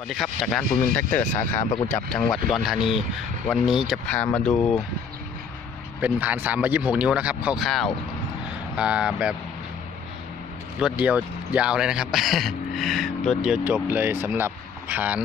สวัสดีครับ จากร้านภูมินแท็กเตอร์สาขาประกุจับจังหวัดอุดรธานี วันนี้จะพามาดูเป็นผ่าน3ามใบยี่หกนิ้วนะครับคร่าวๆแบบรวดเดียวยาวเลยนะครับ รวดเดียวจบเลยสำหรับผ่าน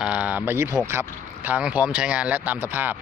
อ่าใบยี่หกครับ ทั้งพร้อมใช้งานและตามสภาพ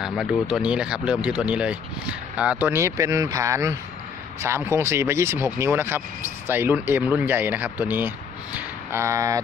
ามาดูตัวนี้เลยครับ เริ่มที่ตัวนี้เลย ตัวนี้เป็นผาน3โครง4ใบ26นิ้วนะครับ ใส่รุ่น M รุ่นใหญ่นะครับตัวนี้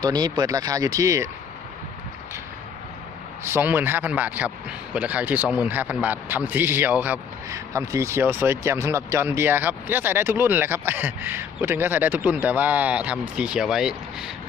ตัวนี้เปิดราคาอยู่ที่ 25,000 บาทครับ เปิดราคาอยู่ที่ 25,000 บาททำสีเขียวครับทำสีเขียวสวยแจ่มสำหรับจอนเดียครับก็ใส่ได้ทุกรุ่นแหละครับ พูดถึงก็ใส่ได้ทุกรุ่น แต่ว่าทำสีเขียวไว้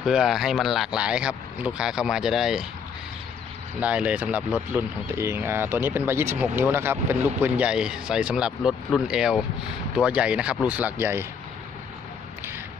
เพื่อให้มันหลากหลายครับ ลูกค้าเข้ามาจะได้ได้เลยสำหรับรถรุ่นของตัวเองอตัวนี้เป็นใบ 26 นิ้วนะครับ เป็นลูกปืนใหญ่ใส่สำหรับรถรุ่น L ตัวใหญ่นะครับ รูสลักใหญ่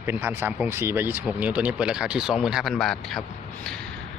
เป็นพันสามคงสี่ใบยี่สิบหกนิ้วตัวนี้เปิดราคาที่สองหมื่นห้าพันบาทครับ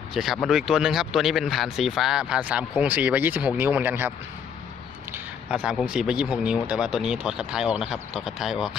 โอเคครับมาดูอีกตัวหนึ่งครับตัวนี้เป็นผ่านสีฟ้าผ่านสามคงสี่ใบยี่สิบหกนิ้วเหมือนกันครับผ่านสามคงสี่ใบยี่สิบหกนิ้วแต่ว่าตัวนี้ถอดคัดท้ายออกนะครับถอดคัดท้ายออก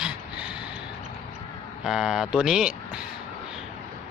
อ่าตัวนี้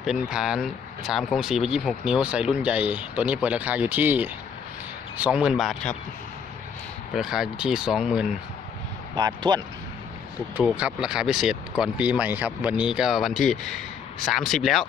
เป็นผ่านสามคงสี่ใบยี่สิบหกนิ้วใส่รุ่นใหญ่ ตัวนี้เปิดราคาอยู่ที่สองหมื่นบาทครับราคาที่สองหมื่นบาทท้วน ถูกๆครับราคาพิเศษก่อนปีใหม่ครับ วันนี้ก็วันที่ 30 แล้ว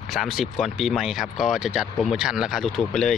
30 ก่อนปีใหม่ครับ ก็จะจัดโปรโมชั่นราคาถูกๆไปเลย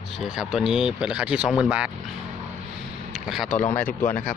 โอเคครับตัวนี้เปิดราคาที่ 20,000 บาท ราคาต่อรองได้ทุกตัวนะครับ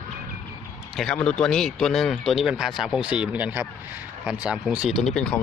โอเคครับมาดูตัวนี้อีกตัวหนึ่งตัวนี้เป็นพันสามคงสี่เหมือนกันครับพันสามคงสี่ตัวนี้เป็นของ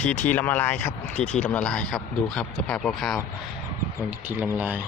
ทีทีลำละลายครับทีทีลำละลายครับดูครับสภาพคร่าวๆของทีลำละลาย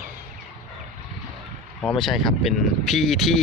อ๋อไม่ใช่ครับ เป็นพีที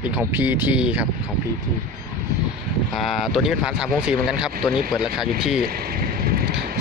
เป็นของ PT ครับของ PT อ่าตัวนี้เป็นผ่านสามคงสี่เหมือนกันครับ ตัวนี้เปิดราคาอยู่ที่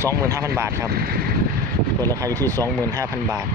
สองหมื่นห้าพันบาทครับ เปิดราคาอยู่ที่สองหมื่นห้าพันบาท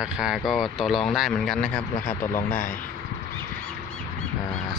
ราคาก็ต่อรองได้เหมือนกันนะครับ ราคาต่อรองได้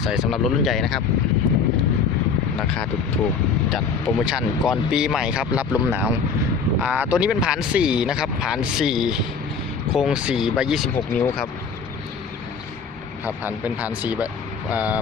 ใส่สำหรับรถรุ่นใหญ่นะครับ ราคาถูกๆจัดโปรโมชั่นก่อนปีใหม่ครับ รับลมหนาวตัวนี้เป็นผ่านสี่นะครับผ่านสี่ โครงสี่ใบยี่สิบหกนิ้วครับครับผ่านเป็นผ่านสีใบ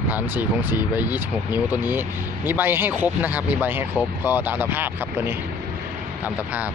ผ่านสีครงสีใบยี่สิบหกนิ้วตัวนี้ มีใบให้ครบนะครับ มีใบให้ครบก็ตามสภาพครับตัวนี้ ตามสภาพ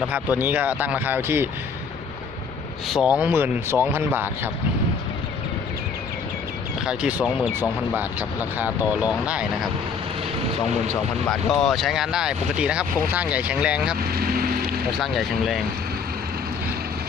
สภาพตัวนี้ก็ตั้งราคาอยู่ที่สองหมื่นสองพันบาทครับราคาที่สองหมื่นสองพันบาทครับ ราคาต่อรองได้นะครับสองหมื่นสองพันบาทก็ใช้งานได้ปกตินะครับ โครงสร้างใหญ่แข็งแรงครับ โครงสร้างใหญ่แข็งแรง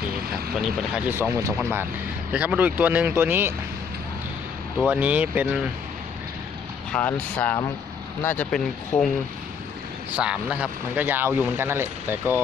เคครับตัวนี้เป็นราคาที่สองหมื่นสองพันบาทเดี๋ยวครับมาดูอีกตัวหนึ่งตัวนี้ ตัวนี้เป็นฐานสามน่าจะเป็นโครงสามนะครับ มันก็ยาวอยู่เหมือนกันนั่นแหละแต่ก็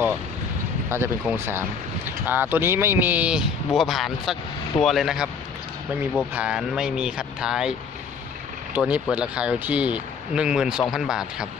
น่าจะเป็นโครงสามอ่าตัวนี้ไม่มีบัวผานสักตัวเลยนะครับ ไม่มีบัวผานไม่มีคัดท้าย ตัวนี้เปิดราคาอยู่ที่หนึ่งหมื่นสองพันบาทครับ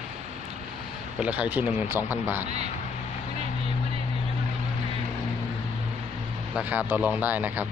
เปิดราคาอยู่ที่หนึ่งหมื่นสองพันบาท ราคาต่อรองได้นะครับ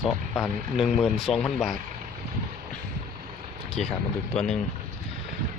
สองอ่าหนึ่งหมื่นสองพันบาทโอเคครับมาดูตัวหนึ่ง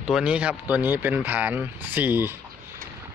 ตัวนี้ครับตัวนี้เป็นผานสี่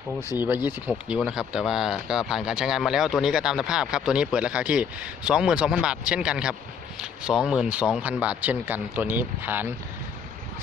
วงสี่ใบยี่สิบหกนิ้วนะครับ แต่ว่าก็ผ่านการใช้งานมาแล้วตัวนี้ก็ตามสภาพครับ ตัวนี้เปิดราคาที่สองหมื่นสองพันบาท เช่นกันครับสองหมื่นสองพันบาท เช่นกัน ตัวนี้ผาน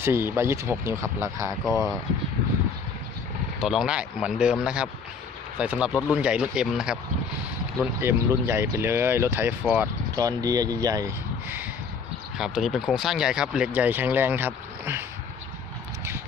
สี่ใบยี่สิบหกนิ้วครับ ราคาก็ต่อรองได้เหมือนเดิมนะครับใส่สำหรับรถรุ่นใหญ่รุ่น M นะครับ รุ่น M รุ่นใหญ่ไปเลย รถไถฟอร์ดจอร์นเดียใหญ่ๆครับตัวนี้เป็นโครงสร้างใหญ่ครับเหล็กใหญ่แข็งแรงครับ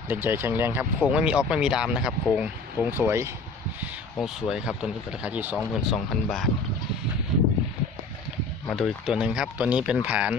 เหล็กใหญ่แข็งแรงครับโครงไม่มีออกไม่มีดามนะครับโครงโครงสวยโครงสวยครับตัวนี้เป็นราคาที่22,000 บาท มาดูอีกตัวหนึ่งครับ ตัวนี้เป็นผาน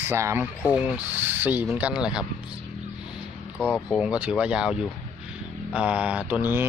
3 โครง4เหมือนกันแหละครับ ก็โครงก็ถือว่ายาวอยู่อ่าตัวนี้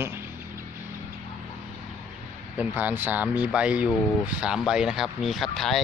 เป็นผานสามมีใบอยู่สามใบนะครับ มีคัดท้าย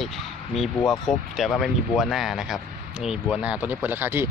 มีบัวครบ แต่ว่าไม่มีบัวหน้านะครับไม่มีบัวหน้าตัวนี้เปิดราคาที่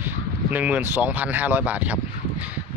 หนึ่งหมื่นสองพันห้าร้อยบาทครับ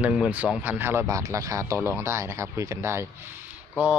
หนึ่งหมื่นสองพันห้าร้อยบาท ราคาต่อรองได้นะครับ คุยกันได้ ก็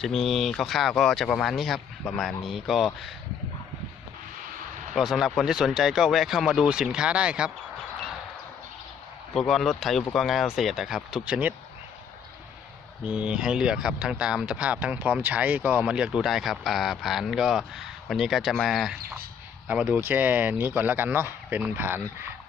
จะมีคร่าวๆก็จะประมาณนี้ครับ ประมาณนี้ก็ ก็สำหรับคนที่สนใจก็แวะเข้ามาดูสินค้าได้ครับ อุปกรณ์รถไถอุปกรณ์งานเกษตรนะครับ ทุกชนิด มีให้เลือกครับทั้งตามสภาพทั้งพร้อมใช้ก็มาเลือกดูได้ครับอ่าผานก็วันนี้ก็จะมาเอามาดูแค่นี้ก่อนแล้วกันเนาะเป็นผาน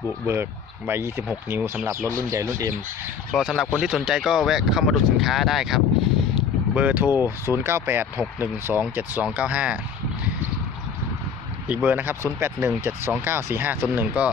บุเบิกใบ 26 นิ้วสำหรับรถรุ่นใหญ่รุ่น M ก็สำหรับคนที่สนใจก็แวะเข้ามาดูสินค้าได้ครับ เบอร์โทร 0986127295 อีกเบอร์นะครับ 0817294501 ก็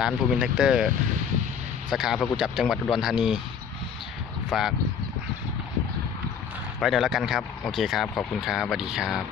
ร้านภูมินแท็กเตอร์ สาขาพระกุจับจังหวัดอุดรธานี ฝาก ไว้เดี๋ยวแล้วกันครับ โอเคครับ ขอบคุณครับสวัสดีครับ